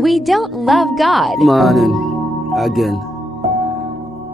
We don't love God. Morning. Again.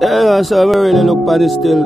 Yeah, so I'm really look for this still.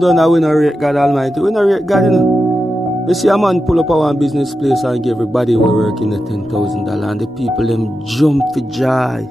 Don't know we not rate God Almighty. We not rate God, you know. You see a man pull up a one business place and give everybody who working the ten thousand dollar and the people them jump for joy.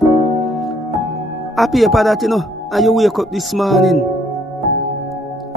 Happy about that, you know. And you wake up this morning.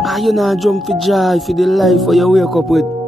And you not jump for joy for the life where you wake up with.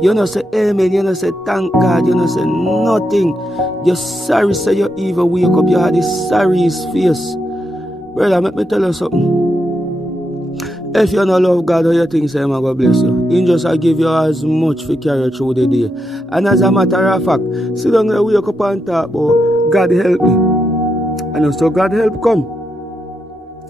You know say amen, you know say thank God, you know say nothing. You're sorry say you even wake up, you had the sorriest face. Brother, let me tell you something. If you don't love God, how you think say I'm gonna bless you? He just I give you as much for carry through the day. And as a matter of fact, sit down there, wake up and talk about God help me. And so God help come.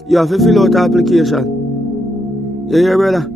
You have to fill out application. You hear brother?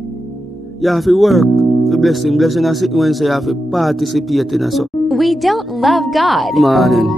You have to work for blessing. Blessing and sitting when say you have to participate in it. So We don't love God. morning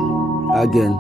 again.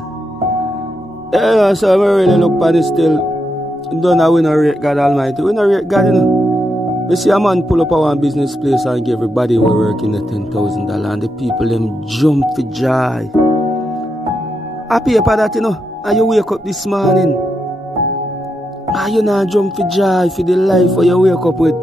Yeah, so I really look for this still. Don't know we not rate God Almighty. We not rate God, you know. You see a man pull up a one business place and give everybody who working the ten thousand dollar and the people them jump for joy. Happy about that, you know. And you wake up this morning. And you not jump for joy for the life where you wake up with.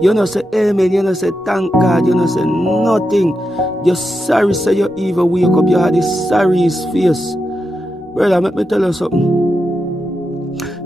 You know say amen, you know say thank God, you know say nothing. You're sorry say you even wake up, you had the sorriest face. Brother, let me tell you something.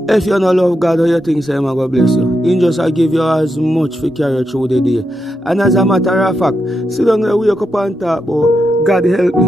If you don't love God, how you think say I'm gonna bless you? He just I give you as much for carry through the day. And as a matter of fact, sit down there, wake up and talk about God help me.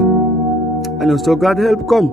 And so God help come.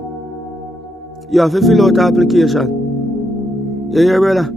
You have to fill out application. You hear brother?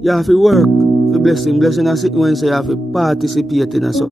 You have to work Fè blesè, blesè nan se yon se ya fè pati se piyete nan so.